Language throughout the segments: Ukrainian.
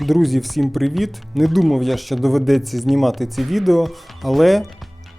Друзі, всім привіт! Не думав я, що доведеться знімати це відео, але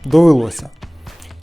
довелося.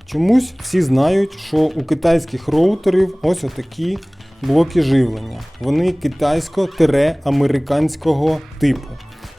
Чомусь всі знають, що у китайських роутерів ось отакі блоки живлення. Вони китайсько-американського типу.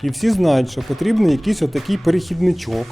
І всі знають, що потрібен якийсь отакий перехідничок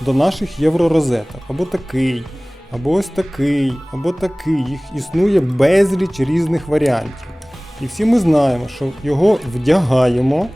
до наших євророзеток. Або такий, або ось такий, або такий. Їх існує безліч різних варіантів. І всі ми знаємо, що його вдягаємо,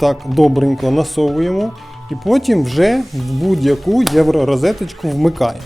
так добренько насовуємо, і потім вже в будь-яку євророзеточку вмикаємо.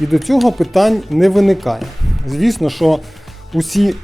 І до цього питань не виникає. Звісно, що усі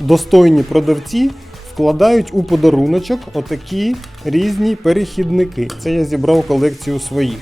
достойні продавці вкладають у подаруночок отакі різні перехідники. Це я зібрав колекцію своїх.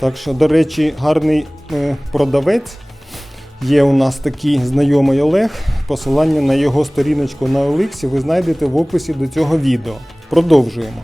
Так що, до речі, гарний е, продавець. Є у нас такий знайомий Олег. Посилання на його сторіночку на Олексі ви знайдете в описі до цього відео. Продовжуємо.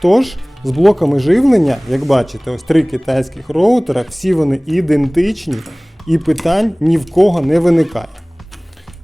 Тож, з блоками живлення, як бачите, ось три китайських роутера, всі вони ідентичні і питань ні в кого не виникає.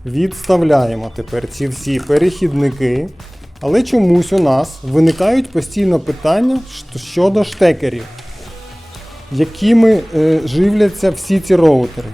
Відставляємо тепер ці всі перехідники. Але чомусь у нас виникають постійно питання щодо штекерів, якими е, живляться всі ці роутери.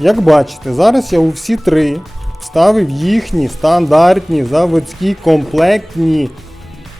Як бачите, зараз я у всі три вставив їхні стандартні заводські комплектні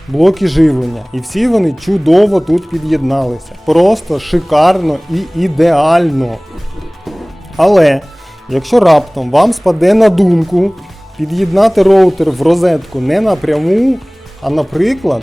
блоки живлення. І всі вони чудово тут під'єдналися. Просто шикарно і ідеально. Але якщо раптом вам спаде на думку під'єднати роутер в розетку не напряму, а наприклад,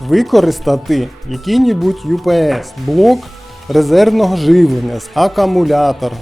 використати який-небудь UPS, блок резервного живлення з акумулятором,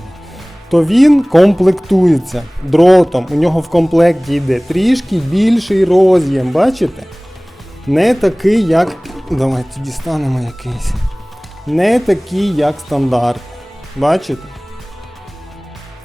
то він комплектується дротом. У нього в комплекті йде трішки більший роз'єм, бачите? Не такий, як. Давайте дістанемо якийсь. Не такий, як стандарт. Бачите?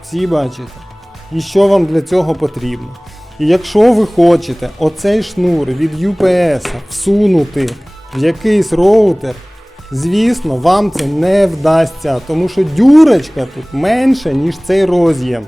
Всі бачите. І що вам для цього потрібно? І якщо ви хочете оцей шнур від UPS всунути в якийсь роутер, звісно, вам це не вдасться, тому що дюрочка тут менша, ніж цей роз'єм.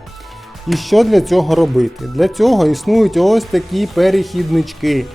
І що для цього робити? Для цього існують ось такі перехіднички.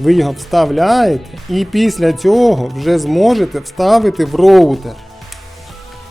Ви його вставляєте і після цього вже зможете вставити в роутер.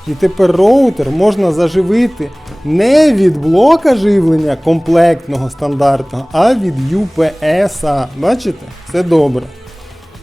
І тепер роутер можна заживити не від блока живлення комплектного стандартного, а від UPS. Бачите? Все добре.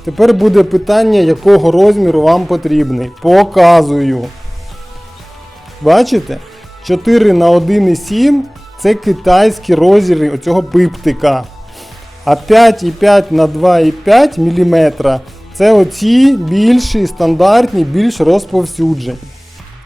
Тепер буде питання, якого розміру вам потрібний. Показую. Бачите? 4 на 1,7 це китайські розміри оцього пиптика. А 5,5 на 2,5 мм це оці більші стандартні, більш розповсюджені.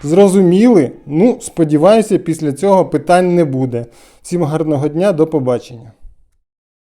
Зрозуміли? Ну, сподіваюся, після цього питань не буде. Всім гарного дня, до побачення.